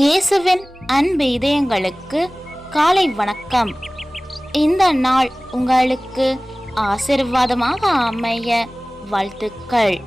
இயேசுவின் அன்பு இதயங்களுக்கு காலை வணக்கம். இந்த நாள் உங்களுக்கு ஆசிர்வாதமாக அமைய வாழ்த்துக்கள்.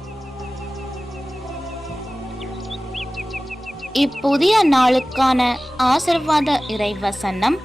இப்புதிய நாளுக்கான ஆசிர்வாத இறைவசனம்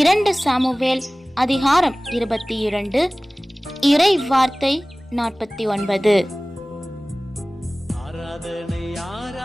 இரண்டு சாமுவேல் அதிகாரம் இருபத்தி இரண்டு இறை வார்த்தை நாற்பத்தி ஒன்பது. ஆராதனை ஆராதனை.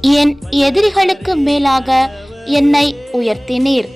என் எதிரிகளுக்கு மேலாக என்னை உயர்த்தினீர்.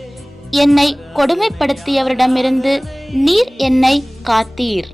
என்னை கொடுமைப்படுத்தியவரிடமிருந்து நீர் என்னை காத்தீர்.